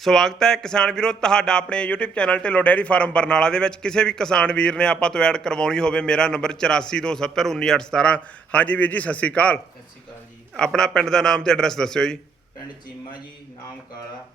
ਸਵਾਗਤ ਹੈ ਕਿਸਾਨ ਵੀਰੋ ਤੁਹਾਡਾ ਆਪਣੇ YouTube channel Dhillon dairy farm Barnala ਦੇ ਵਿੱਚ। ਕਿਸੇ ਵੀ ਕਿਸਾਨ ਵੀਰ ਨੇ ਆਪਾਂ ਤੋਂ ਐਡ ਕਰਵਾਉਣੀ ਹੋਵੇ ਮੇਰਾ ਨੰਬਰ 8427191817 ਹਾਂਜੀ ਵੀਰ ਜੀ ਸਤਿ ਸ਼੍ਰੀ ਅਕਾਲ। ਸਤਿ ਸ਼੍ਰੀ ਅਕਾਲ ਜੀ। ਆਪਣਾ ਪਿੰਡ ਦਾ ਨਾਮ ਤੇ ਐਡਰੈਸ ਦੱਸਿਓ ਜੀ। ਪਿੰਡ ਚੀਮਾ ਜੀ ਨਾਮ ਕਾਲਾ।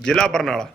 ਜ਼ਿਲ੍ਹਾ ਬਰਨਾਲਾ।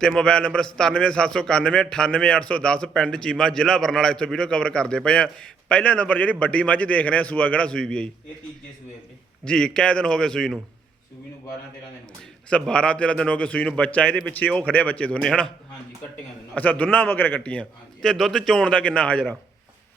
ਤੇ ਮੋਬਾਈਲ ਨੰਬਰ 9779198810 ਪਿੰਡ ਚੀਮਾ ਜ਼ਿਲ੍ਹਾ ਬਰਨਾਲਾ। ਇੱਥੋਂ ਵੀਡੀਓ ਕਵਰ ਕਰਦੇ ਪਏ ਆ ਪਹਿਲਾ ਨੰਬਰ ਜਿਹੜੀ ਵੱਡੀ ਮੱਝ ਦੇਖ ਰਹੇ ਆ ਸੂਆ ਕਿਹੜਾ ਸੂਈ ਵੀ ਹੈ ਜੀ? ਇਹ ਤੀਜੇ ਸੂਏ ਤੇ। ਜੀ ਕਿੰਨੇ ਦਿਨ ਹੋ ਗਏ ਸੂਈ ਨੂੰ? ਸੂਈ ਨੂੰ 12 13 ਦਿਨ ਹੋ ਗਏ। ਸਰ 12 13 ਦਿਨ ਹੋ ਗਏ ਸੂਈ ਨੂੰ ਬੱਚਾ ਇਹਦੇ ਪਿੱਛੇ ਉਹ ਖੜੇ ਆ ਬੱਚੇ ਦੋਨੇ ਹਨਾ? ਹਾਂਜੀ ਕੱਟੀਆਂ ਦੇ ਨਾਲ ਅੱਛਾ ਦੋਨਾਂ ਮਗਰ ਕੱਟੀਆਂ। ਤੇ ਦੁੱਧ ਚੋਣ ਦਾ ਕਿੰਨਾ ਹਾਜ਼ਰਾ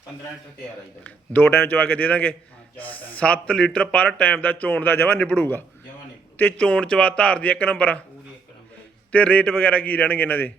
15 ਲੀਟਰ ਤਿਆਰ ਆਈ ਤਾਂ ਦੋ ਟਾਈਮ ਚਵਾ ਕੇ ਦੇ ਦਾਂਗੇ? ਹਾਂ ਚਾਰ ਟਾਈਮ। 7 ਲੀਟਰ ਪਰ ਟਾਈਮ ਦਾ ਚੋਣ ਦਾ ਜਮਾ ਨਿਬੜੂਗਾ। ਜਮਾ ਨਹੀਂ ਤੇ ਚੋਣ ਚਵਾ ਧਾਰ ਦੀ ਇੱਕ ਨੰਬਰ ਆ? ਪੂਰੀ ਇੱਕ ਨੰਬਰ ਹੈ ਜੀ। ਤੇ ਰੇਟ ਵਗੈਰਾ ਕੀ ਰਹਿਣਗੇ ਇਹਨਾਂ ਦੇ?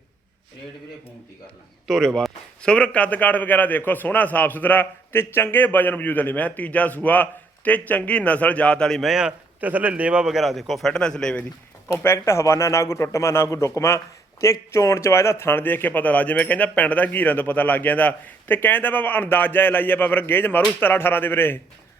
ਰੇਟ ਵੀਰੇ ਫੋਨ ਤੇ ਕਰ ਲਾਂਗੇ। ਤੋਰਿਓ ਬਾਹਰ। ਸੋਬਰ ਕੱਦ ਕਾਠ ਵਗੈਰਾ ਦੇਖੋ ਸੋਹਣਾ ਸਾਫ਼ ਸੁਥਰਾ ਤੇ ਚੰਗੇ ਵਜਨ ਵਜੂਦ ਵਾਲੀ ਮੈਂ ਤੀਜਾ ਸੂਆ ਤੇ ਚੰਗੀ ਨਸਲ ਜਾਤ ਵਾਲੀ ਮੈਂ ਆ। ਤੇ ਥੱਲੇ ਲੇਵਾ ਵਗੈਰਾ ਦੇਖੋ ਫਿਟਨੈਸ ਲੇਵੇ ਦੀ। ਕੰਪੈਕਟ ਹਵਾਨਾ ਨਾ ਕੋਈ ਟੁੱਟਮਾ ਨਾ ਕੋਈ ਡੁੱਕਮਾ ਤੇ ਚੋਣ ਚਵਾ ਇਹਦਾ ਥਣ ਦੇਖ ਕੇ ਪਤਾ ਲੱਗ ਜਿਵੇਂ ਕਹਿੰਦਾ ਪਿੰਡ ਦਾ ਘੀਰਾਂ ਤੋਂ ਪਤਾ ਲੱਗ ਜਾਂਦਾ। ਤੇ ਕਹਿੰਦਾ ਬਾਬਾ ਅੰਦਾਜ਼ਾ ਲਾਈਏ ਬਾਬਾ ਗੇਜ ਮਾਰੂ 17 18 ਦੇ ਵੀਰੇ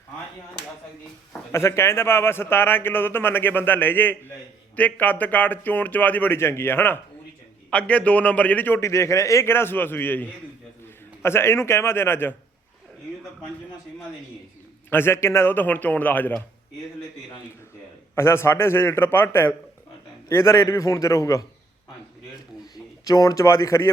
ਹਾਂ ਜੀ ਹਾਂ ਜਾ ਸਕਦੀ ਅੱਛਾ ਕਹਿੰਦਾ ਬਾਬਾ 17 ਕਿਲੋ ਦੁੱਧ ਮੰਨ ਕੇ ਬੰਦਾ ਲੈ ਜੇ। ਜੀ ਤੇ ਕੱਦ ਕਾਠ ਚੋਣ ਚਵਾ ਦੀ ਬੜੀ ਚੰਗੀ ਆ ਹਨਾ? ਪੂਰੀ ਚੰਗੀ ਅੱਗੇ ਦੋ ਨੰਬਰ ਜਿਹੜੀ ਝੋਟੀ ਦੇਖ ਰਹੇ ਇਹ ਕਿਹੜਾ ਸੂਆ ਸੂਈ ਹੈ ਜੀ? ਇਹ ਦੂਜਾ ਸੂਆ ਸੀ ਅੱਛਾ ਇਹਨੂੰ ਕਹਿਵਾ ਦੇਣਾ ਅੱਜ? ਇਹਨੂੰ ਤਾਂ ਪੰਜਵਾਂ ਛੇਵਾਂ ਦੇਣੀ ਹੈ ਸੀ ਅੱਛਾ ਕਿੰਨਾ ਦੁੱਧ ਹੁਣ ਚੋਣ ਦਾ ਹਾਜ਼ਰਾ? ਇਹ ਥਲੇ 13 ਲੀਟਰ ਤਿਆਰ ਹੈ ਅੱਛਾ 6.5 ਲੀਟਰ ਪਰ ਟੈਪ ਇਹਦਾ ਰੇਟ ਵੀ ਫੋਨ ਤੇ ਰਹੂਗਾ। ਹਾਂਜੀ ਰੇਟ ਫੋਨ ਤੇ ਚੋਣ ਚਵਾ ਦੀ ਖਰੀ ਹੈ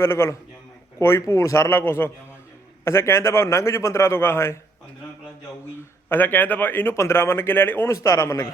ਬਿਲਕੁਲ। ਕੋਈ ਭੂਰ ਸਰਲਾ ਕੁਛ। ਅੱਛਾ ਕਹਿੰਦਾ ਬਾ ਨੰਗ ਜੂ 15 ਤੋਂ ਗਾਹਾਂ ਹੈ 15 ਪਲੱਸ ਜਾਊਗੀ ਅੱਛਾ ਕਹਿੰਦਾ ਬਾ ਇਹਨੂੰ 15 ਮੰਨ ਕੇ ਲੈ ਲਈ ਉਹਨੂੰ 17 ਮੰਨ ਕੇ।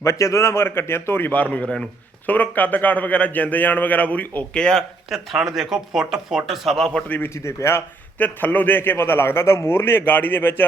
ਬੱਚੇ ਦੋਨਾਂ ਮਗਰ ਕੱਟੀਆਂ ਧੋਰੀ ਬਾਹਰ ਨੂੰ ਕਰਿਆ ਇਹਨੂੰ। ਸੋ ਕੱਦ ਕਾਠ ਵਗੈਰਾ ਜਿੰਦ ਜਾਨ ਵਗੈਰਾ ਪੂਰੀ ਓਕੇ ਆ। ਤੇ ਥਣ ਦੇਖੋ ਫੁੱਟ ਫੁੱਟ ਸਵਾ ਫੁੱਟ ਦੀ ਵਿੱਥੀ ਤੇ ਪਿਆ। ਤੇ ਥੱਲੋਂ ਦੇਖ ਕੇ ਪਤਾ ਲੱਗਦਾ ਤਾਂ ਮੂਰਲੀ ਗਾੜੀ ਦੇ ਵਿੱਚ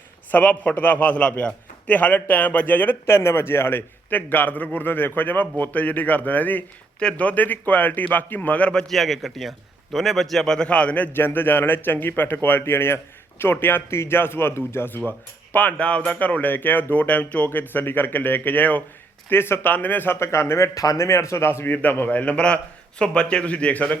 ਸਵਾ ਫੁੱਟ ਦਾ ਫਾਸਲਾ ਪਿਆ। ਤੇ ਹਾਲੇ ਟਾਈਮ ਵੱਜਿਆ ਜਿਹੜੇ 3 ਵਜੇ ਹਾਲੇ। ਤੇ ਗਰਦਨ ਗੁਰਦਨ ਦੇਖੋ ਜਿਵੇਂ ਬੋਤੇ ਜਿਹੜੀ ਗਰਦਨ ਹੈ ਇਹਦੀ ਤੇ ਦੁੱਧ ਦੀ ਕੁਆਲਿਟੀ ਬਾਕੀ ਮਗਰ ਬੱਚੇ ਆ ਕੇ ਕੱਟੀਆਂ। ਦੋਨੇ ਬੱਚੇ ਆਪਾਂ ਦਿਖਾ ਦਿੰਦੇ ਹਾਂ, ਜਿੰਦ ਜਾਣ ਵਾਲੇ ਚੰਗੀ ਪਿੱਠ ਕੁਆਲਿਟੀ ਵਾਲੀਆਂ। ਝੋਟੀਆਂ ਤੀਜਾ ਸੂਆ ਦੂਜਾ ਸੂਆ। ਭਾਂਡਾ ਆਪਦਾ ਘਰੋਂ ਲੈ ਕੇ ਆਓ ਦੋ ਟਾਈਮ ਚੋ ਕੇ ਤਸੱਲੀ ਕਰਕੇ ਲੈ ਕੇ ਜਾਇਓ। ਤੇ 97791 98810 ਵੀਰ ਦਾ ਮੋਬਾਈਲ ਨੰਬਰ ਆ। ਸੋ ਬੱਚੇ ਤੁਸੀਂ ਦੇਖ ਸਕਦੇ ਹੋ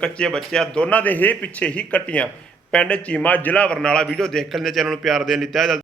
ਕੱਚੇ ਬੱਚੇ ਆ ਦੋਨਾਂ ਦੇ ਹੀ ਪਿੱਛੇ ਹੀ ਕੱਟੀਆਂ। ਪਿੰਡ ਚੀਮਾ ਜ਼ਿਲ੍ਹਾ ਬਰਨਾਲਾ ਵੀਡੀਓ ਦੇਖਣ ਦੇ ਚੈਨਲ ਨੂੰ ਪਿਆਰ ਦੇਣ ਲਈ ਤਹਿ ਦਿਲ